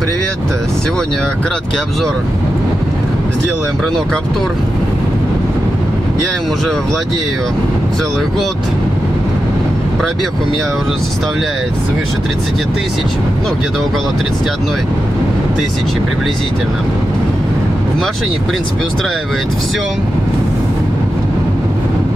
привет! Сегодня краткий обзор сделаем Renault Captur. Я им уже владею целый год. Пробег у меня уже составляет свыше 30 тысяч, ну где-то около 31 тысячи приблизительно. В машине, в принципе, устраивает все.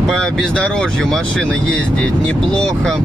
По бездорожью машина ездит неплохо.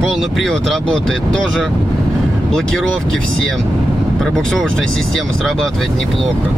Полный привод работает тоже. Блокировки все пробуксовочная система срабатывает неплохо.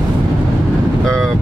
Э,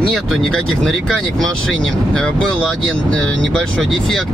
нету никаких нареканий к машине. Э, был один э, небольшой дефект.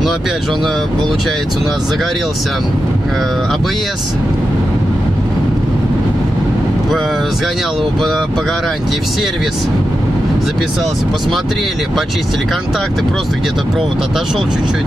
Но опять же, он, получается, у нас загорелся АБС. Сгонял его по, по гарантии в сервис. Записался, посмотрели, почистили контакты. Просто где-то провод отошел чуть-чуть.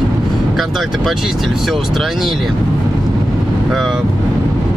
Контакты почистили, все устранили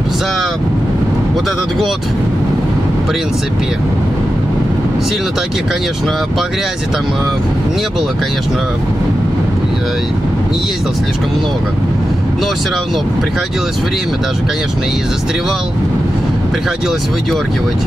за вот этот год, в принципе, сильно таких, конечно, по грязи там э, не было, конечно, э, не ездил слишком много. Но все равно приходилось время, даже, конечно, и застревал, приходилось выдергивать,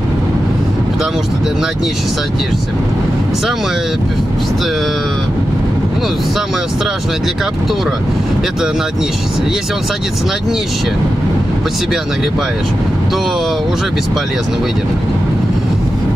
потому что на днище садишься. Самое, э, ну, самое страшное для каптура это на днище. Если он садится на днище, под себя нагребаешь, то уже бесполезно выдернуть.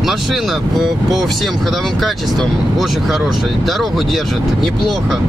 Машина по, по всем ходовым качествам очень хорошая. Дорогу держит неплохо.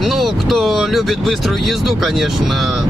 Ну, кто любит быструю езду, конечно,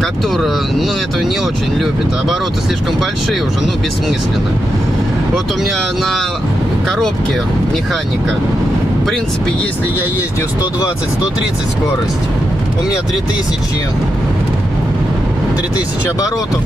Каптур, ну, этого не очень любит. Обороты слишком большие уже, ну, бессмысленно. Вот у меня на коробке механика. В принципе, если я ездил 120-130 скорость, у меня 3000, 3000 оборотов.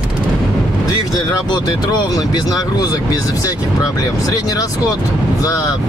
Двигатель работает ровно, без нагрузок, без всяких проблем. Средний расход за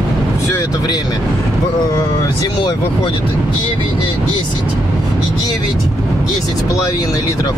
все это время э, зимой выходит 9, 10 э, и 9, 10 с половиной литров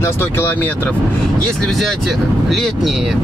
на 100 километров. Если взять летний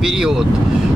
период,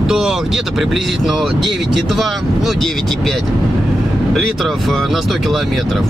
то где-то приблизительно 9,2, ну 9,5 литров э, на 100 километров.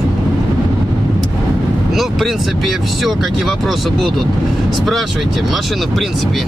Ну, в принципе, все, какие вопросы будут, спрашивайте. Машина, в принципе,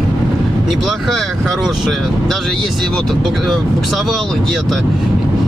неплохая, хорошая. Даже если вот э, буксовал где-то,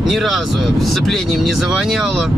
ни разу сцеплением не завоняло.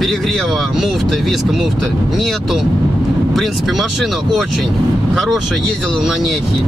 Перегрева муфты, виска муфты нету. В принципе, машина очень хорошая, ездила на нехе.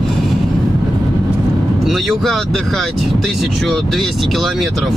На юга отдыхать 1200 километров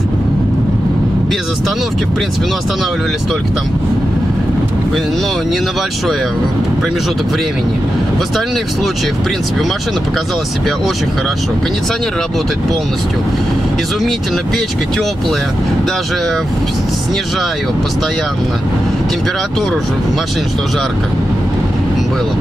без остановки, в принципе, но останавливались только там но не на большой промежуток времени. В остальных случаях, в принципе, машина показала себя очень хорошо. Кондиционер работает полностью. Изумительно, печка теплая. Даже снижаю постоянно температуру в машине, что жарко было.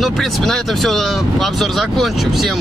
Ну, в принципе, на этом все. Обзор закончу. Всем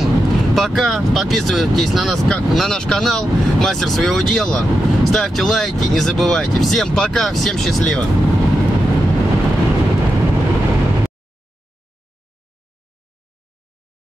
пока. Подписывайтесь на, нас, на наш канал Мастер своего дела. Ставьте лайки, не забывайте. Всем пока, всем счастливо.